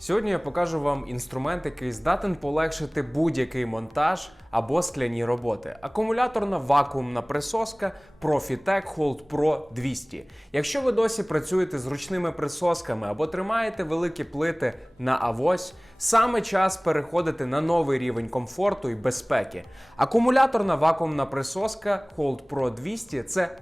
Сьогодні я покажу вам інструмент, який здатен полегшити будь-який монтаж або скляні роботи. Акумуляторна вакуумна присоска Profitec Hold Pro 200. Якщо ви досі працюєте з ручними присосками або тримаєте великі плити на авось, саме час переходити на новий рівень комфорту і безпеки. Акумуляторна вакуумна присоска Hold Pro 200 це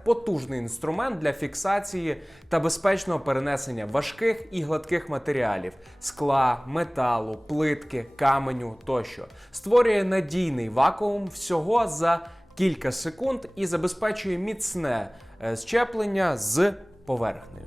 потужний інструмент для фіксації та безпечного перенесення важких і гладких матеріалів скла, металу, плитки, каменю тощо. Створює надійний вакуум всього за кілька секунд і забезпечує міцне е, щеплення з поверхнею.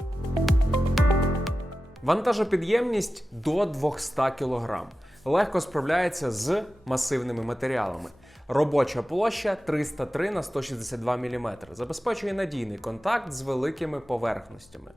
Вантажопідємність до 200 кг. Легко справляється з масивними матеріалами. Робоча площа 303 на 162 мм. Забезпечує надійний контакт з великими поверхностями.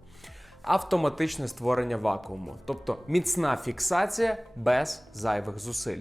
Автоматичне створення вакууму, тобто міцна фіксація без зайвих зусиль.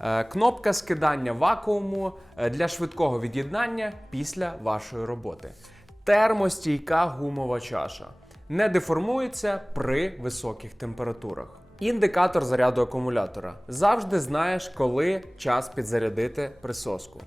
Е, Кнопка скидання вакууму е, для швидкого від'єднання після вашої роботи. Термостійка гумова чаша. Не деформується при високих температурах. Індикатор заряду акумулятора. Завжди знаєш, коли час підзарядити присоску.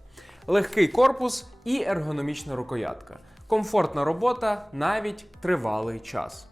Легкий корпус і ергономічна рукоятка. Комфортна робота навіть тривалий час.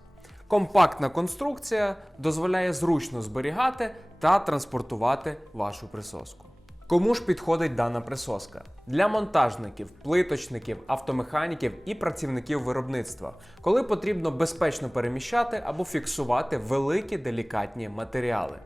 Компактна конструкція дозволяє зручно зберігати та транспортувати вашу присоску. Кому ж підходить дана присоска? Для монтажників, плиточників, автомеханіків і працівників виробництва, коли потрібно безпечно переміщати або фіксувати великі делікатні матеріали.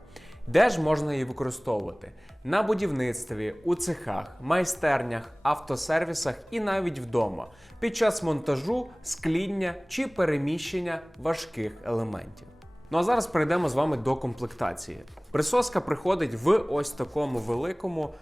Де ж можна її використовувати? На будівництві, у цехах, майстернях, автосервісах і навіть вдома під час монтажу, скління чи переміщення важких елементів. Ну а зараз перейдемо з вами до комплектації. Присоска приходить в ось такому великому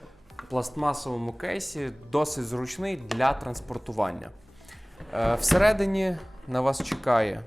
пластмасовому кейсі, досить зручний для транспортування. Е, всередині на вас чекає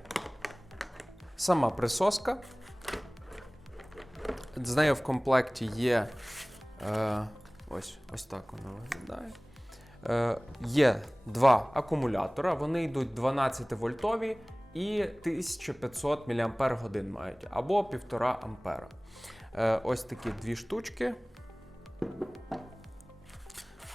сама присоска. З нею в комплекті є е, ось, ось так вона виглядає. Е, є два акумулятора, вони йдуть 12 вольтові і 1500 мАч мають, або 1,5 ампера. Е, ось такі дві штучки.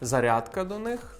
Зарядка до них.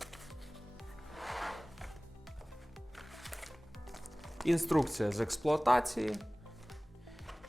Інструкція з експлуатації.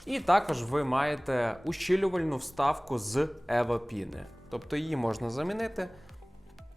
І також ви маєте ущільнювальну вставку з евапіни. Тобто її можна замінити,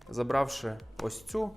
забравши ось цю,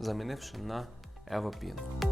замінивши на евапіну.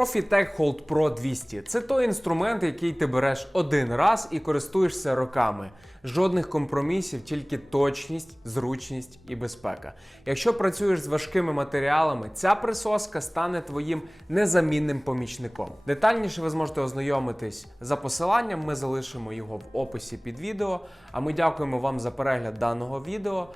Profitec Hold Pro 200 це той інструмент, який ти береш один раз і користуєшся роками. Жодних компромісів, тільки точність, зручність і безпека. Якщо працюєш з важкими матеріалами, ця присоска стане твоїм незамінним помічником. Детальніше ви зможете ознайомитись за посиланням. Ми залишимо його в описі під відео. А ми дякуємо вам за перегляд даного відео.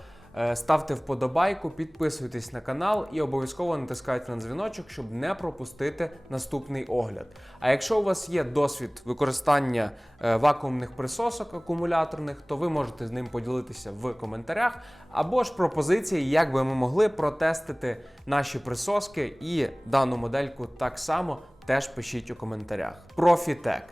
Е, Ставте вподобайку, підписуйтесь на канал і обов'язково натискайте на дзвіночок, щоб не пропустити наступний огляд. А якщо у вас є досвід використання е, вакуумних присосок акумуляторних, то ви можете з ним поділитися в коментарях, або ж пропозиції, як би ми могли протестити наші присоски і дану модельку так само теж пишіть у коментарях. Profitec.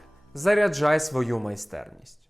Заряджай свою майстерність.